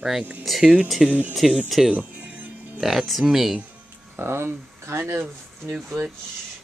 rank 2222. That's me. Um, kind of new glitch.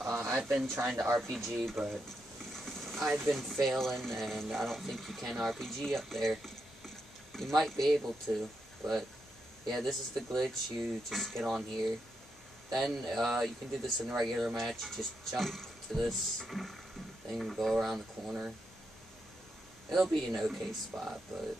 Uh, I've been trying to RPG, but I've been failing, and I don't think you can RPG up there. You might be able to, but yeah, this is the glitch. You just get on here. Then uh, you can do this in a regular match. Just jump to this thing, go around the corner. It'll be an okay spot, but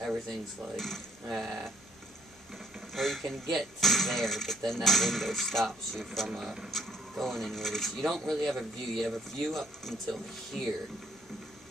everything's like. Or you can get there, but then that window stops you from uh, going anywhere. You don't really have a view. You have a view up until here,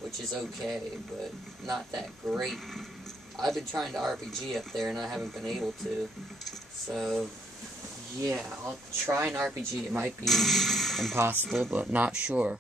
which is okay, but not that great. I've been trying to RPG up there, and I haven't been able to. So, yeah, I'll try an RPG. It might be impossible, but not sure.